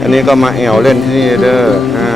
อันนี้ก็มาแอวเล่นที่นี่เด้ออ่า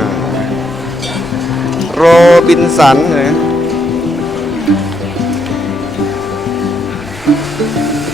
โรบินสันนะ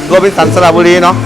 โรบินสันสระบุรีเนาะ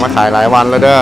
มาขายหลายวันแล้วเด้อ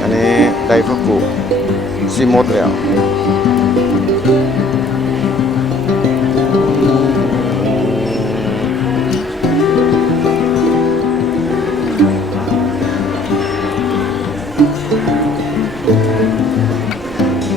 อันนี้ไดฟุกุชิมดแล้ว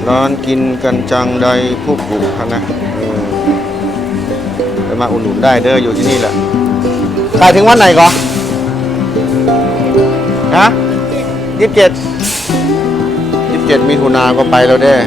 ร้านกินกันจังใดผู้ปลูกพะนะไปมาอุดหนุนได้เด้ออยู่ที่นี่แหละขายถึงวันไหนก่อนฮะยี่สิบเจ็ดยี่สิบเจ็ดมีทุนาก็ไปแล้วเด้อ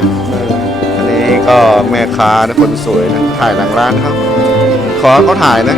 อันนี้ก็แม่ค้านะคนสวยนะถ่ายหลังร้านครับขอเขาถ่ายนะ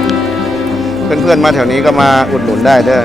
เพื่อนๆมาแถวนี้ก็มาอุดหนุนได้เด้อ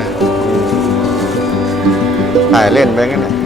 ถ่ายเล่นไปงั้นแหละ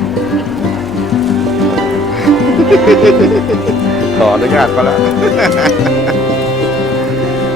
ขออนุญาตก็แล้ว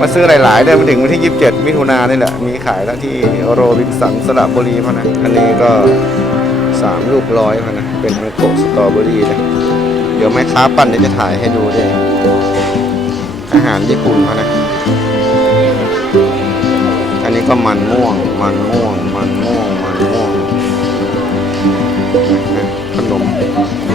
มาซื้อหลายๆได้มาถึงวันที่ 27 มิถุนายนนี่แหละ มีขายแล้วที่โรบินสันสระบุรีพะนะ อันนี้ก็ 3 ลูกร้อยพะนะ เป็นมังโกสตรอเบอรี่นะเดี๋ยวแม่ค้าปั่นเดี๋ยวจะถ่ายให้ดูด้วยอาหารญี่ปุ่นพะนะ อันนี้ก็มันม่วง มันม่วง มันม่วง มันม่วง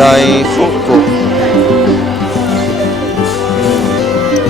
ไดฟุกุ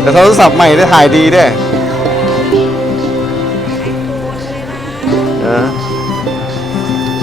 แต่โทรศัพท์ใหม่ได้ถ่ายดีด้วย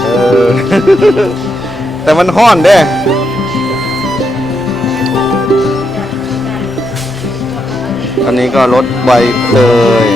เออ แต่มันห้อนเด้อันนี้ก็รถใบเตย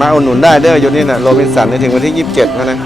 มาอุดหนุนได้เด้ออยู่นี่นะโรบินสันถึงวันที่ 27แล้วนะ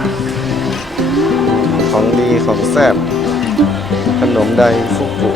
ของดีของแซ่บขนมไดฟุกุ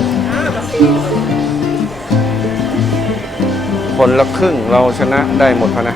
คนละครึ่งเราชนะได้หมดพะนะ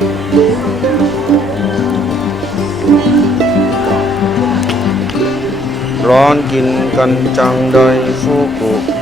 ร้อนกินกันจังไดฟุกุ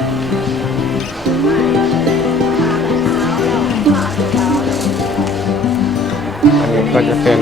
ก็จะเป็น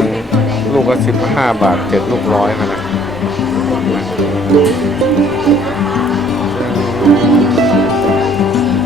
ลูกละ15บาทเจ็ดลูกร้อยพะนะ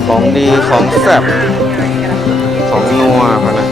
ของดีของแซ่บของนัวพะนะ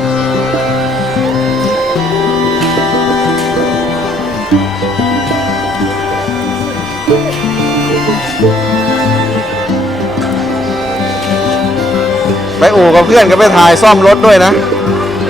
ไปอู่กับเพื่อนก็ไปถ่ายซ่อมรถด้วยนะ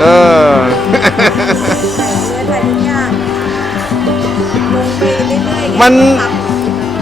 เออมัน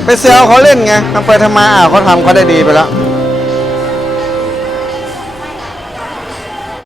ไปเซลเขาเล่นไงทำไปทำมาอ่าวเขาทำเขาได้ดีไปแล้วเ